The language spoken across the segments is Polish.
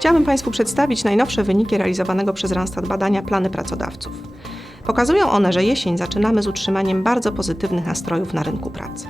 Chciałabym Państwu przedstawić najnowsze wyniki realizowanego przez Randstad badania Plany Pracodawców. Pokazują one, że jesień zaczynamy z utrzymaniem bardzo pozytywnych nastrojów na rynku pracy.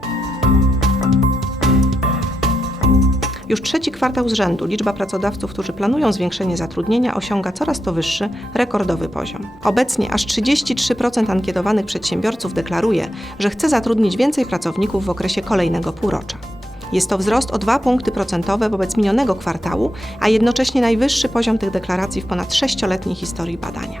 Już trzeci kwartał z rzędu liczba pracodawców, którzy planują zwiększenie zatrudnienia, osiąga coraz to wyższy, rekordowy poziom. Obecnie aż 33% ankietowanych przedsiębiorców deklaruje, że chce zatrudnić więcej pracowników w okresie kolejnego półrocza. Jest to wzrost o 2 punkty procentowe wobec minionego kwartału, a jednocześnie najwyższy poziom tych deklaracji w ponad sześcioletniej historii badania.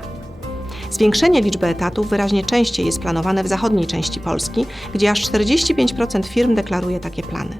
Zwiększenie liczby etatów wyraźnie częściej jest planowane w zachodniej części Polski, gdzie aż 45% firm deklaruje takie plany.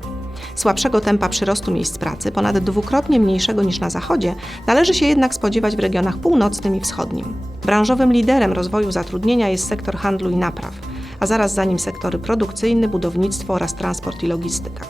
Słabszego tempa przyrostu miejsc pracy, ponad dwukrotnie mniejszego niż na zachodzie, należy się jednak spodziewać w regionach północnym i wschodnim. Branżowym liderem rozwoju zatrudnienia jest sektor handlu i napraw, a zaraz za nim sektory produkcyjny, budownictwo oraz transport i logistyka.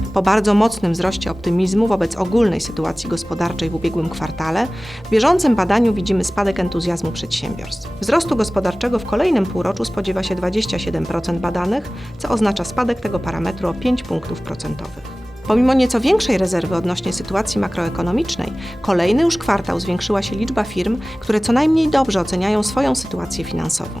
Po bardzo mocnym wzroście optymizmu wobec ogólnej sytuacji gospodarczej w ubiegłym kwartale, w bieżącym badaniu widzimy spadek entuzjazmu przedsiębiorstw. Wzrostu gospodarczego w kolejnym półroczu spodziewa się 27% badanych, co oznacza spadek tego parametru o 5 punktów procentowych. Pomimo nieco większej rezerwy odnośnie sytuacji makroekonomicznej, kolejny już kwartał zwiększyła się liczba firm, które co najmniej dobrze oceniają swoją sytuację finansową.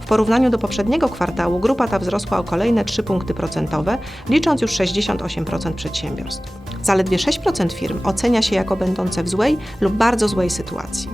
W porównaniu do poprzedniego kwartału grupa ta wzrosła o kolejne 3 punkty procentowe, licząc już 68% przedsiębiorstw. Zaledwie 6% firm ocenia się jako będące w złej lub bardzo złej sytuacji.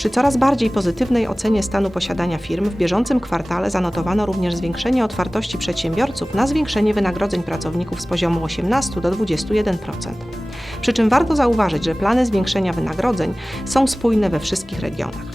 Przy coraz bardziej pozytywnej ocenie stanu posiadania firm w bieżącym kwartale zanotowano również zwiększenie otwartości przedsiębiorców na zwiększenie wynagrodzeń pracowników z poziomu 18 do 21%. Przy czym warto zauważyć, że plany zwiększenia wynagrodzeń są spójne we wszystkich regionach.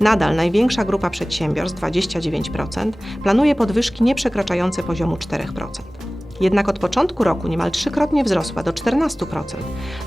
Nadal największa grupa przedsiębiorstw, 29%, planuje podwyżki nie przekraczające poziomu 4%. Jednak od początku roku niemal trzykrotnie wzrosła do 14%.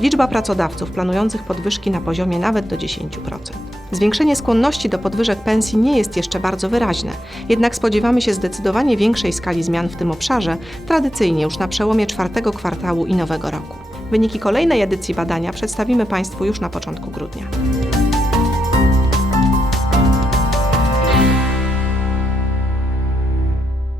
Liczba pracodawców planujących podwyżki na poziomie nawet do 10%. Zwiększenie skłonności do podwyżek pensji nie jest jeszcze bardzo wyraźne, jednak spodziewamy się zdecydowanie większej skali zmian w tym obszarze, tradycyjnie już na przełomie czwartego kwartału i nowego roku. Wyniki kolejnej edycji badania przedstawimy Państwu już na początku grudnia.